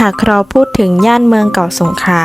หากเราพูดถึงย่านเมืองเก่าสงขลา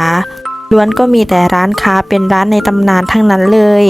ล้วนก็มีแต่ร้านค้าเป็นร้านในตำนานทั้งนั้นเลย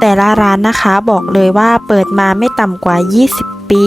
แต่ละร้านนะคะบอกเลยว่าเปิดมาไม่ต่ำกว่า 20 ปี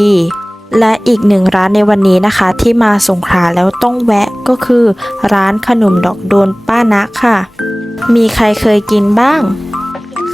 และอีกหนึ่งร้านในวันนี้นะคะที่มาสงขลาแล้วต้องแวะก็คือ ร้านขนมดอกโดนป้านะค่ะ มีใครเคยกินบ้าง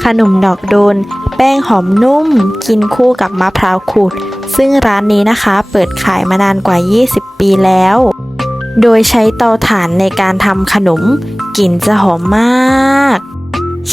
ขนมดอกโดน แป้งหอมนุ่ม กินคู่กับมะพร้าวขูด ซึ่งร้านนี้นะคะเปิดขายมานานกว่า 20 ปีแล้ว โดยใช้เตาถ่านในการทำขนม กลิ่นจะหอมมาก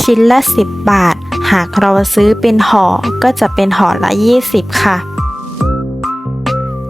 ชิ้นละ 10 บาท หากเราซื้อเป็นห่อก็จะเป็นห่อละ 20 ค่ะ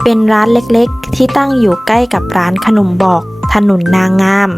เป็นร้านเล็กๆ ที่ตั้งอยู่ใกล้กับร้านขนมบอก ถนนนางงาม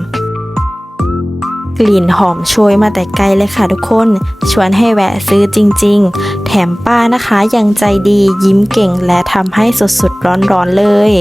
กลิ่นหอมโชยมาแต่ไกลเลยค่ะทุกคน ชวนให้แวะซื้อจริง ๆ แถมป้านะคะยังใจดียิ้มเก่งและทำให้สดๆร้อนๆเลย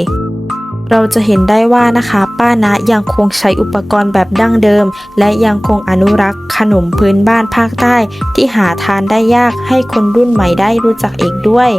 เราจะเห็นได้ว่านะคะป้านะยังคงใช้อุปกรณ์แบบดั้งเดิม และยังคงอนุรักษ์ขนมพื้นบ้านภาคใต้ ที่หาทานได้ยากให้คนรุ่นใหม่ได้รู้จักอีกด้วย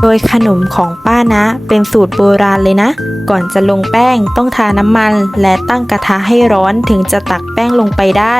โดยขนมของป้านะเป็นสูตรโบราณเลยนะ ก่อนจะลงแป้งต้องทาน้ำมัน และตั้งกระทะให้ร้อนถึงจะตักแป้งลงไปได้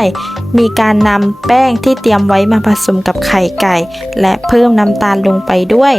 มีการนำแป้งที่เตรียมไว้มาผสมกับไข่ไก่ และเพิ่มน้ำตาลลงไปด้วย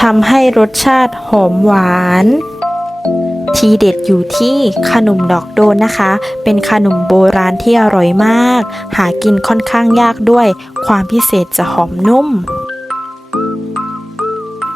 ทำให้รสชาติหอมหวาน ทีเด็ดอยู่ที่ขนมดอกโดนนะคะ เป็นขนมโบราณที่อร่อยมาก หากินค่อนข้างยากด้วย ความพิเศษจะหอมนุ่ม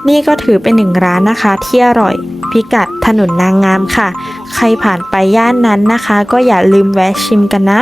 นี่ก็ถือเป็นหนึ่งร้านนะคะที่อร่อย พิกัดถนนนางงามค่ะ ใครผ่านไปย่านนั้นนะคะ ก็อย่าลืมแวะชิมกันนะ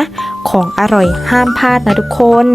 ของอร่อยห้ามพลาดนะทุกคน